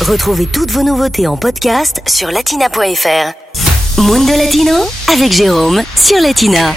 Retrouvez toutes vos nouveautés en podcast sur latina.fr. Mundo Latino avec Jérôme sur Latina.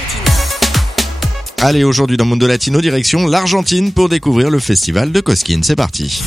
Allez, aujourd'hui dans Mundo Latino, direction l'Argentine pour découvrir le festival de Cosquín. C'est parti.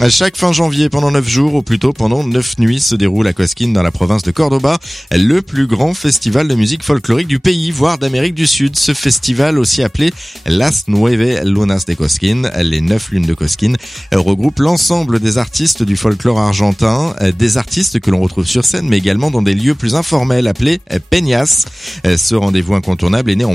À chaque fin janvier, pendant 9 jours, ou plutôt pendant 9 nuits, se déroule à Cosquín dans la province de Cordoba, le plus grand festival de musique folklorique du pays, voire d'Amérique du Sud. Ce festival, aussi appelé Las Nueve Lunas de Cosquín, les 9 lunes de Cosquín, regroupe l'ensemble des artistes du folklore argentin, des artistes que l'on retrouve sur scène, mais également dans des lieux plus informels appelés peñas. Ce rendez-vous incontournable est né en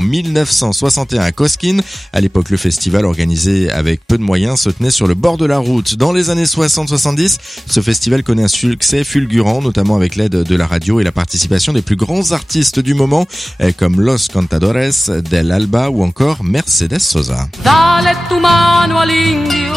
1961 à Cosquín. À l'époque, le festival, organisé avec peu de moyens, se tenait sur le bord de la route. Dans les années 60-70, ce festival connaît un succès fulgurant, notamment avec l'aide de la radio et la participation des plus grands artistes du moment, eh, comme Los Contadores, Del Alba ou encore Mercedes Sosa. Dale tu mano al indio,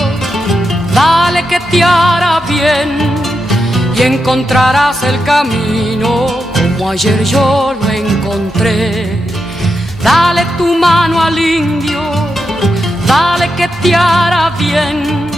dale que bien y encontrarás el camino como ayer yo lo encontré. Dale tu mano al indio, dale que bien.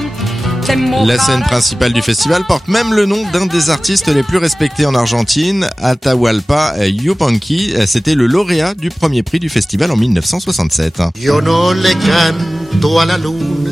La scène principale du festival porte même le nom d'un des artistes les plus respectés en Argentine, Atahualpa Yupanqui. C'était le lauréat du premier prix du festival en 1967. Yo no le canto a la luna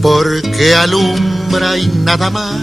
porque alumbra y nada más.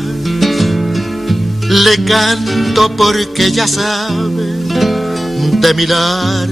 Le canto porque ya sabe de mi largo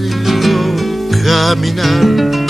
caminar.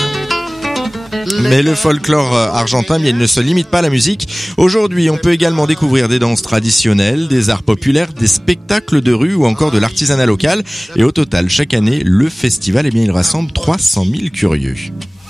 Mais le folklore argentin, il ne se limite pas à la musique. Aujourd'hui, on peut également découvrir des danses traditionnelles, des arts populaires, des spectacles de rue ou encore de l'artisanat local. Et au total, chaque année, le festival, eh bien, il rassemble 300 000 curieux.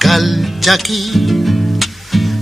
Calchaquí,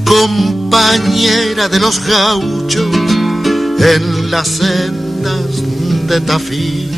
compañera de los gauchos en las sendas de Tafí.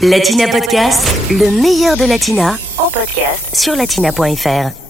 Latina Podcast, le meilleur de Latina, en podcast sur latina.fr.